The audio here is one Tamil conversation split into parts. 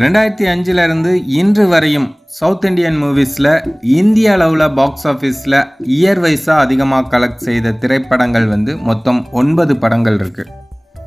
ரெண்டாயிரத்தி அஞ்சிலிருந்து இன்று வரையும் சவுத் இந்தியன் மூவிஸில் இந்திய அளவில் பாக்ஸ் ஆஃபீஸில் இயர் வைஸாக அதிகமாக கலெக்ட் செய்த திரைப்படங்கள் வந்து மொத்தம் ஒன்பது படங்கள் இருக்குது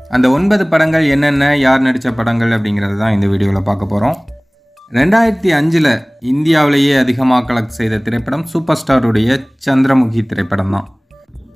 அந்த ஒன்பது படங்கள் என்னென்ன யார் நடித்த படங்கள் அப்படிங்கிறது தான் இந்த வீடியோவில் பார்க்க போகிறோம் ரெண்டாயிரத்தி அஞ்சில் இந்தியாவிலேயே அதிகமாக கலெக்ட் செய்த திரைப்படம் சூப்பர் ஸ்டாருடைய சந்திரமுகி திரைப்படம் தான்.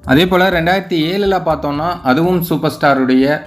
அதே போல் ரெண்டாயிரத்தி ஏழில் பார்த்தோன்னா அதுவும் சூப்பர் ஸ்டாருடைய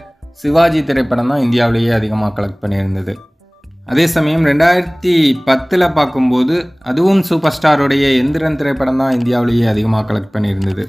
சிவாஜி திரைப்படம் தான் இந்தியாவிலேயே அதிகமாக கலெக்ட் பண்ணியிருந்தது. அதே சமயம் ரெண்டாயிரத்தி பத்தில் பார்க்கும்போது அதுவும் சூப்பர் ஸ்டாருடைய எந்திரன் திரைப்படம் தான் இந்தியாவிலேயே அதிகமாக கலெக்ட் பண்ணியிருந்தது.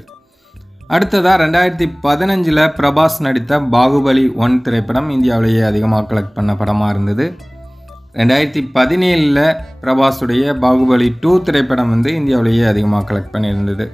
அடுத்ததாக ரெண்டாயிரத்தி பதினஞ்சில் பிரபாஸ் நடித்த பாகுபலி ஒன் திரைப்படம் இந்தியாவிலேயே அதிகமாக கலெக்ட் பண்ண படமாக இருந்தது. ரெண்டாயிரத்தி பதினேழில் பிரபாஸுடைய பாகுபலி டூ திரைப்படம் வந்து இந்தியாவிலேயே அதிகமாக கலெக்ட் பண்ணியிருந்தது.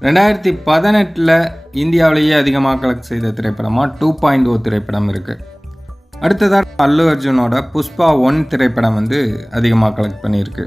ரெண்டாயிரத்தி பதினெட்டில் இந்தியாவிலேயே அதிகமாக கலெக்ட் செய்த திரைப்படமாக டூ பாயிண்ட் ஓ திரைப்படம் இருக்குது அடுத்ததாக அல்லு அர்ஜுனோட புஷ்பா ஒன் திரைப்படம் வந்து அதிகமாக கலெக்ட் பண்ணியிருக்கு.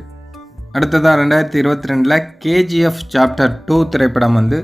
அடுத்ததாக ரெண்டாயிரத்தி இருபத்தி ரெண்டில் கேஜிஎஃப் சாப்டர் டூ திரைப்படம் வந்து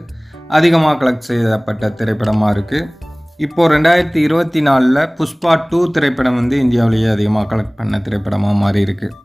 அதிகமாக கலெக்ட் செய்யப்பட்ட திரைப்படமாக இருக்குது இப்போது ரெண்டாயிரத்தி இருபத்தி நாலில் புஷ்பா டூ திரைப்படம் வந்து இந்தியாவிலேயே அதிகமாக கலெக்ட் பண்ண திரைப்படமாக மாறி இருக்குது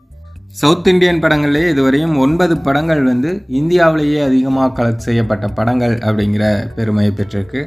சவுத் இந்தியன் படங்கள்லேயே இதுவரையும் ஒன்பது படங்கள் வந்து இந்தியாவிலேயே அதிகமாக கலெக்ட் செய்யப்பட்ட படங்கள் அப்படிங்கிற பெருமையை பெற்றிருக்கு.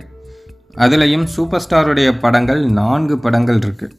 அதுலேயும் சூப்பர் ஸ்டாருடைய படங்கள் நான்கு படங்கள் இருக்குது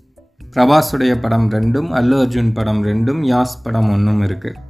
பிரபாஸுடைய படம் ரெண்டும் அல்லு அர்ஜுன் படம் ரெண்டும் யாஸ் படம் ஒன்றும் இருக்குது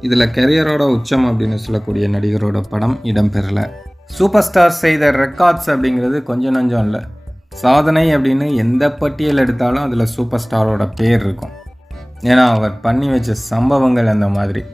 இதில் கெரியரோட உச்சம் அப்படின்னு சொல்லக்கூடிய நடிகரோட படம் இடம்பெறலை. சூப்பர் ஸ்டார் செய்த ரெக்கார்ட்ஸ் அப்படிங்கிறது கொஞ்சம் நஞ்சம் இல்லை. சாதனை அப்படின்னு எந்த பட்டியல் எடுத்தாலும் அதில் சூப்பர் ஸ்டாரோட பேர் இருக்கும். ஏன்னா அவர் பண்ணி வச்ச சம்பவங்கள் அந்த மாதிரி.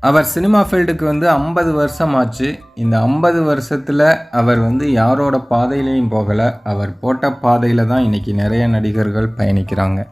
அவர் சினிமா ஃபீல்டுக்கு வந்து ஐம்பது வருஷம் ஆச்சு இந்த ஐம்பது வருஷத்தில் அவர் வந்து யாரோட பாதையிலையும் போகலை. அவர் போட்ட பாதையில் தான் இன்றைக்கி நிறைய நடிகர்கள் பயணிக்கிறாங்க.